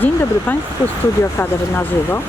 Dzień dobry Państwu, Studio Kadr na żywo.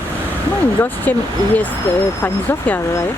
Moim gościem jest e, pani Zofia Lech,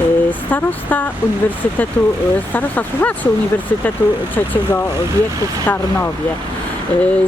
e, starosta Uniwersytetu, e, starosta słuchaczy Uniwersytetu Trzeciego Wieku w Tarnowie.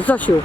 Zosiu,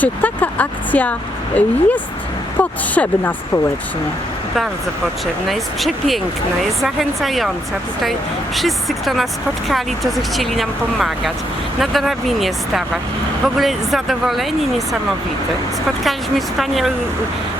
czy taka akcja jest potrzebna społecznie? Bardzo potrzebna, jest przepiękna, jest zachęcająca. Tutaj wszyscy, kto nas spotkali, to zechcieli nam pomagać. Na drabinie stawać. W ogóle zadowolenie niesamowite. Spotkaliśmy wspaniałych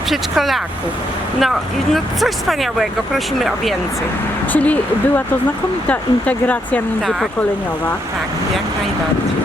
przedszkolaków. No, no coś wspaniałego, prosimy o więcej. Czyli była to znakomita integracja międzypokoleniowa. Tak, jak najbardziej.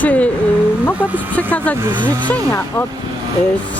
Czy y, mogłabyś przekazać życzenia od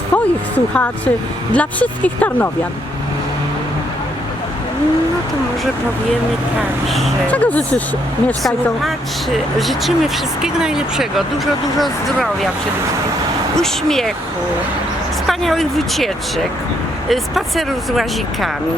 swoich słuchaczy dla wszystkich Tarnowian? No to może powiemy tak, że... Czego życzysz mieszkańcom? Słuchaczy, życzymy wszystkiego najlepszego, dużo, dużo zdrowia przede wszystkim, uśmiechu, wspaniałych wycieczek, y, spacerów z łazikami.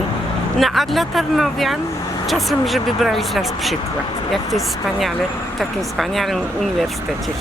No a dla Tarnowian czasem, żeby brali z nas przykład, jak to jest wspaniale w takim wspaniałym uniwersytecie.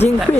Dziękuję.